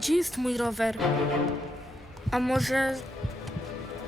Gdzie jest mój rower? A może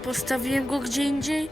postawiłem go gdzie indziej?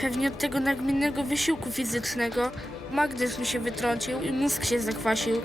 Pewnie od tego nagminnego wysiłku fizycznego magnes mi się wytrącił i mózg się zakwasił.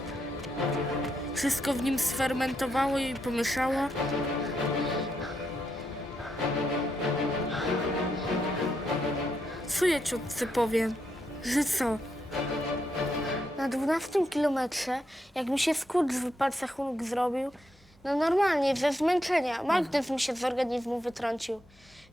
Wszystko w nim sfermentowało i pomieszało. Co ja ciotce powiem? Że co? Na dwunastym kilometrze, jak mi się skurcz w palcach zrobił, no normalnie, ze zmęczenia, magnes mi się z organizmu wytrącił.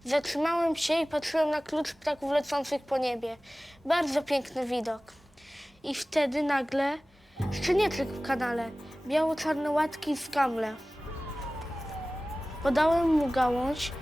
Zatrzymałem się i patrzyłem na klucz ptaków lecących po niebie. Bardzo piękny widok. I wtedy nagle szczenieczek w kanale, biało-czarne łatki z kamle. Podałem mu gałąź,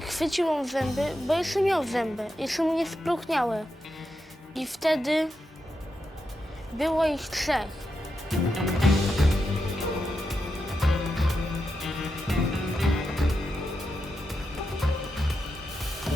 chwycił w zęby, bo jeszcze miał zęby, jeszcze mu nie spróchniały. I wtedy było ich trzech.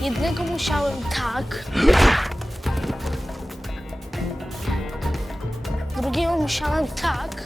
Jednego musiałem tak. Drugiego musiałem tak.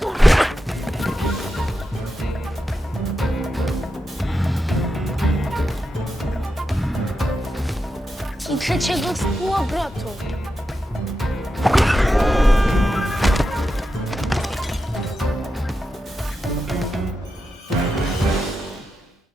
I trzeciego z półobrotu.